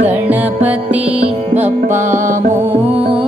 गणपति बप्पा मोरया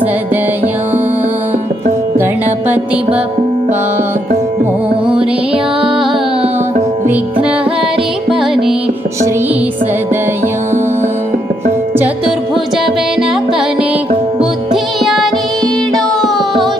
सदया। गणपति बप्पा मोरया। विघ्न हरिमने श्री सदया। चतुर्भुज बे कने बुद्धिया नीडो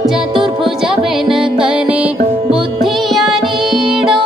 चतुर्भुज बेनकने बुद्धिया नीडो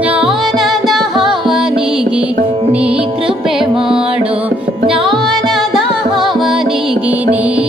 ज्ञान नी कृपे माडो। ज्ञान नी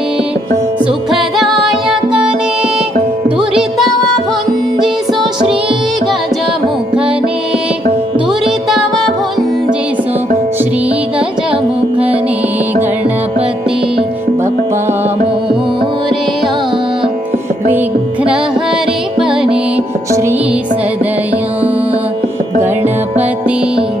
गणपति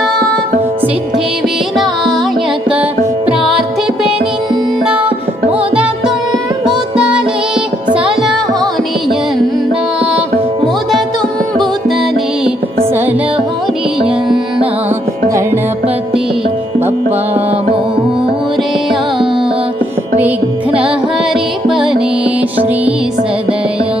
विघ्नहरिपने श्रीसदया।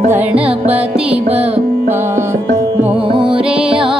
गणपति बप्पा मोरया।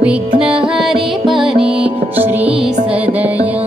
विघ्नहरिपने श्रीसदया।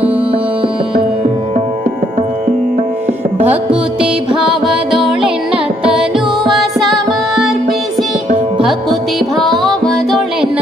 भकुति भावदोळेन तनुव समर्पिसि। भकुति भावदोळेन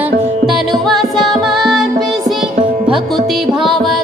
तनुव समर्पिसि। भकुति भाव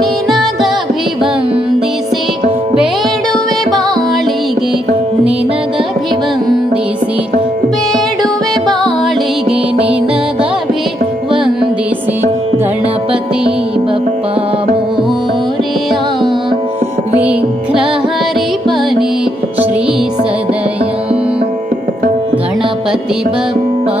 गणपति बप्पा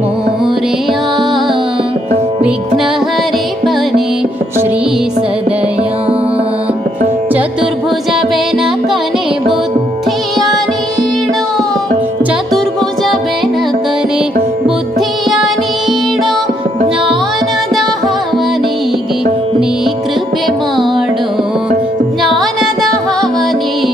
मोरया विघ्नहरे पने श्री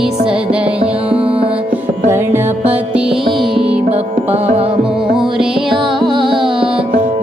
सदया। गणपति बप्पा मोरया।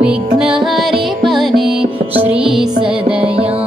विघ्नहरिपने श्री सदया।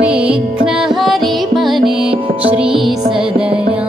विघ्नहरिपने श्री सदया।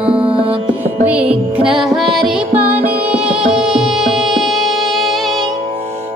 विघ्नहरिपने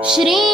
श्री